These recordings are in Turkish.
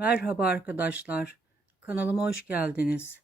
Merhaba arkadaşlar. Kanalıma hoş geldiniz.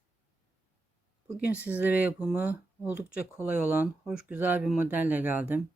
Bugün sizlere yapımı oldukça kolay olan hoş güzel bir modelle geldim.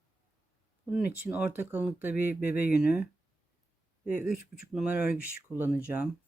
Bunun için orta kalınlıkta bir bebe yünü ve 3,5 numara örgü kullanacağım.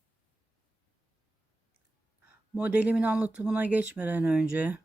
Modelimin anlatımına geçmeden önce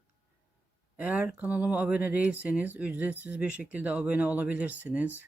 eğer kanalıma abone değilseniz ücretsiz bir şekilde abone olabilirsiniz.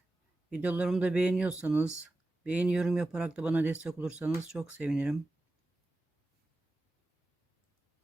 Videolarımı da beğeniyorsanız beğeni yorum yaparak da bana destek olursanız çok sevinirim.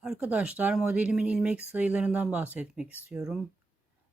Arkadaşlar modelimin ilmek sayılarından bahsetmek istiyorum.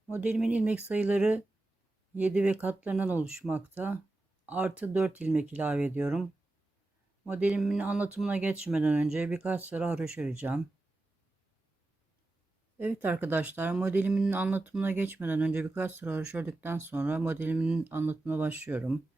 Modelimin ilmek sayıları 7 ve katlarından oluşmakta. Artı 4 ilmek ilave ediyorum. Modelimin anlatımına geçmeden önce birkaç sıra haroş öreceğim. Evet arkadaşlar modelimin anlatımına geçmeden önce birkaç sıra haroş ördükten sonra modelimin anlatımına başlıyorum.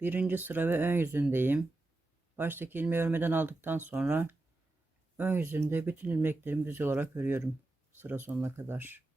Birinci sıra ve ön yüzündeyim. Baştaki ilmeği örmeden aldıktan sonra ön yüzünde bütün ilmeklerimi düz olarak örüyorum sıra sonuna kadar.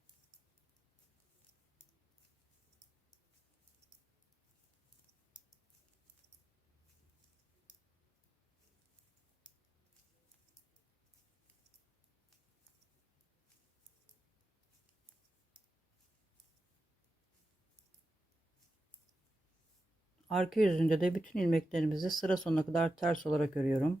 Arka yüzünde de bütün ilmeklerimizi sıra sonuna kadar ters olarak örüyorum.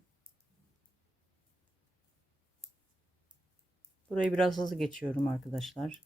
Burayı biraz hızlı geçiyorum arkadaşlar.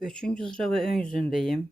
Üçüncü sıra ve ön yüzündeyim.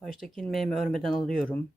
Baştaki ilmeğimi örmeden alıyorum.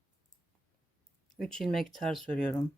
3 ilmek ters örüyorum.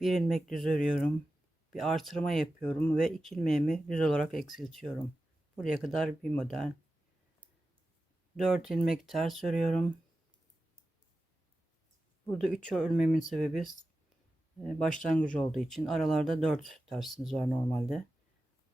Bir ilmek düz örüyorum. Bir artırma yapıyorum ve iki ilmeğimi düz olarak eksiltiyorum. Buraya kadar bir model. 4 ilmek ters örüyorum. Burada 3 örmemin sebebi başlangıç olduğu için aralarda 4 tersimiz var normalde.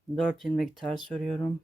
4 ilmek ters örüyorum.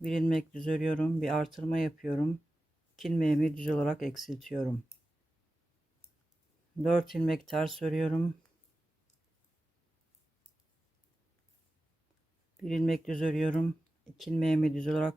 Bir ilmek düz örüyorum. Bir artırma yapıyorum. 2 ilmeğimi düz olarak eksiltiyorum. 4 ilmek ters örüyorum. Bir ilmek düz örüyorum. 2 ilmeğimi düz olarak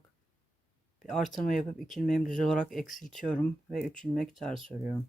bir artırma yapıp 2 ilmeğimi düz olarak eksiltiyorum ve 3 ilmek ters örüyorum.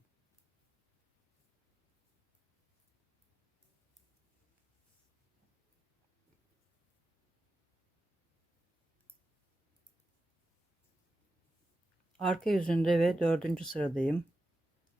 Arka yüzünde ve dördüncü sıradayım.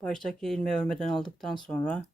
Baştaki ilmeği örmeden aldıktan sonra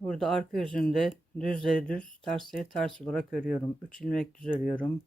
burada arka yüzünde düzleri düz, tersleri ters olarak örüyorum. 3 ilmek düz örüyorum.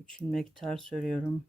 3 ilmek ters örüyorum.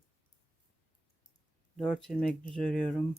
4 ilmek düz örüyorum.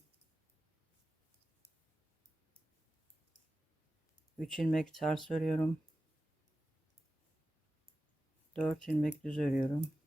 3 ilmek ters örüyorum. 4 ilmek düz örüyorum.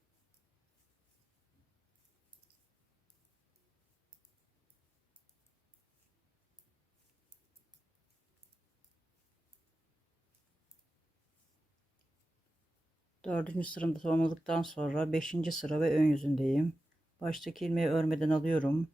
Dördüncü sıramda tamamladıktan sonra beşinci sıra ve ön yüzündeyim. Baştaki ilmeği örmeden alıyorum.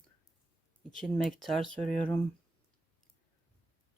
İki ilmek ters örüyorum.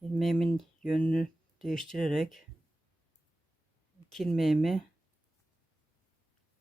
İlmeğimin yönünü değiştirerek iki ilmeğimi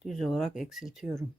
düz olarak eksiltiyorum.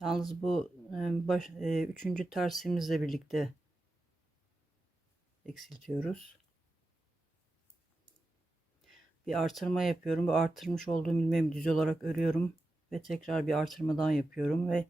Yalnız bu e, baş, e, üçüncü tersimizle birlikte eksiltiyoruz bir artırma yapıyorum. Bu artırmış olduğum ilmeğimi düz olarak örüyorum ve tekrar bir artırma daha yapıyorum ve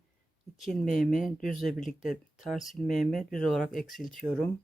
iki ilmeğimi düzle birlikte ters ilmeğimi düz olarak eksiltiyorum.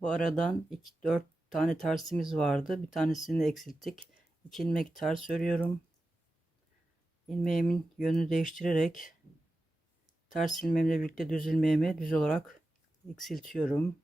Bu aradan 2 4 tane tersimiz vardı. Bir tanesini eksilttik. 2 ilmek ters örüyorum. ilmeğimin yönünü değiştirerek ters ilmeğimle birlikte düz ilmeğimi düz olarak eksiltiyorum.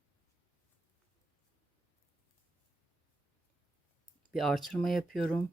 bir artırma yapıyorum.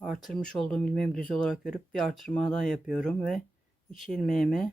Artırmış olduğum ilmeğimi düz olarak örüp bir artırma daha yapıyorum ve 2 ilmeğimi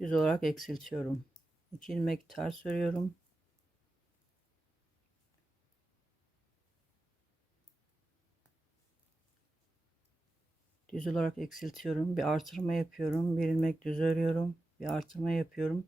düz olarak eksiltiyorum. 2 ilmek ters örüyorum. Düz olarak eksiltiyorum. Bir artırma yapıyorum. Bir ilmek düz örüyorum. Bir artırma yapıyorum.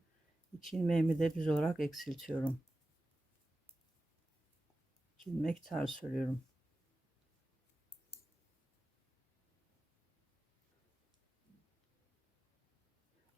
2 ilmeğimi de düz olarak eksiltiyorum. İlmek ters örüyorum.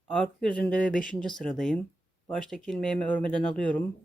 Arka yüzünde ve 5. sıradayım. Baştaki ilmeğimi örmeden alıyorum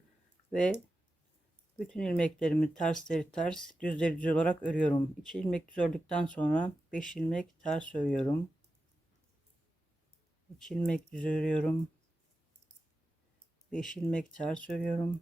ve bütün ilmeklerimi tersleri ters, düzleri düz olarak örüyorum. 2 ilmek düz ördükten sonra 5 ilmek ters örüyorum. 2 ilmek düz örüyorum. 5 ilmek ters örüyorum.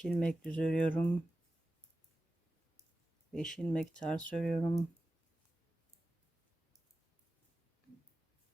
2 ilmek düz örüyorum. 5 ilmek ters örüyorum.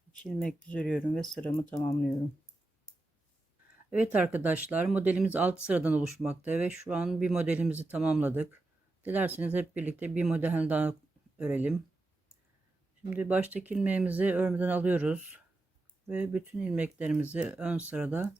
2 ilmek düz örüyorum ve sıramı tamamlıyorum. Evet arkadaşlar modelimiz 6 sıradan oluşmakta ve şu an bir modelimizi tamamladık. Dilerseniz hep birlikte bir model daha örelim. Şimdi baştaki ilmeğimizi örmeden alıyoruz ve bütün ilmeklerimizi ön sırada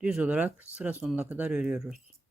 düz olarak sıra sonuna kadar örüyoruz.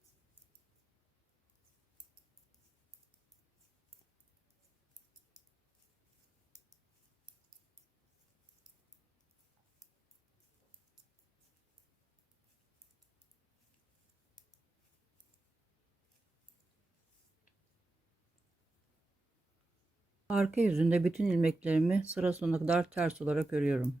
Arka yüzünde bütün ilmeklerimi sıra sonuna kadar ters olarak örüyorum.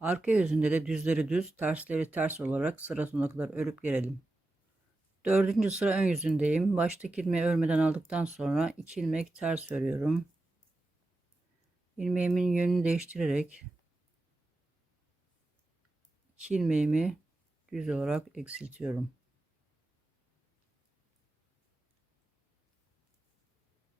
Arka yüzünde de düzleri düz, tersleri ters olarak sıra sonuna kadar örüp gelelim. Dördüncü sıra ön yüzündeyim. Baştaki ilmeği örmeden aldıktan sonra iki ilmek ters örüyorum. İlmeğimin yönünü değiştirerek 2 ilmeğimi düz olarak eksiltiyorum.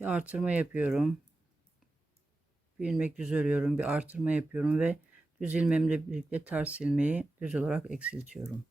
Bir artırma yapıyorum. Bir ilmek düz örüyorum, bir artırma yapıyorum ve düz ilmeğimle birlikte ters ilmeği düz olarak eksiltiyorum.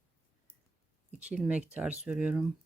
2 ilmek ters örüyorum.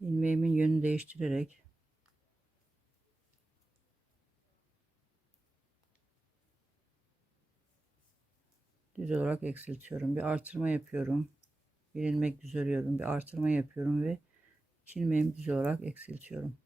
ilmeğimin yönünü değiştirerek düz olarak eksiltiyorum. Bir artırma yapıyorum. Bir ilmek düz örüyorum. Bir artırma yapıyorum ve ilmeğimi düz olarak eksiltiyorum.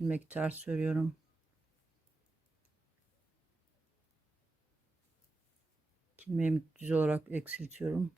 ilmek ters örüyorum. ilmeğimi düz olarak eksiltiyorum.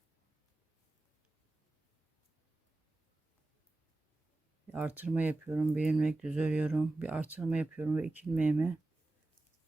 Bir artırma yapıyorum. Bir ilmek düz örüyorum. Bir artırma yapıyorum ve iki ilmeğimi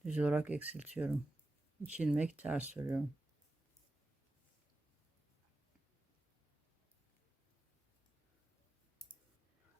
düz olarak eksiltiyorum. 2 ilmek ters örüyorum.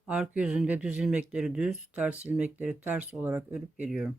Arka yüzünde düz ilmekleri düz, ters ilmekleri ters olarak örüp geliyorum.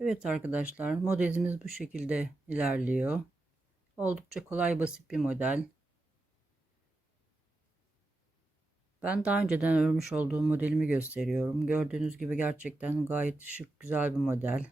Evet arkadaşlar modelimiz bu şekilde ilerliyor. Oldukça kolay basit bir model. Ben daha önceden örmüş olduğum modelimi gösteriyorum. Gördüğünüz gibi gerçekten gayet şık güzel bir model.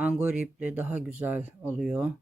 Angora iple daha güzel oluyor.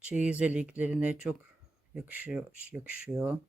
Çeyiz eliklerine çok yakışıyor, yakışıyor.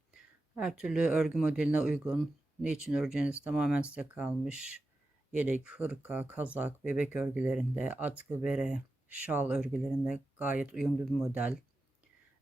Her türlü örgü modeline uygun. Ne için öreceğiniz tamamen size kalmış. Yelek, hırka, kazak, bebek örgülerinde, atkı, bere, şal örgülerinde gayet uyumlu bir model.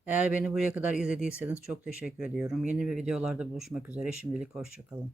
Eğer beni buraya kadar izlediyseniz çok teşekkür ediyorum. Yeni bir videolarda buluşmak üzere. Şimdilik hoşçakalın.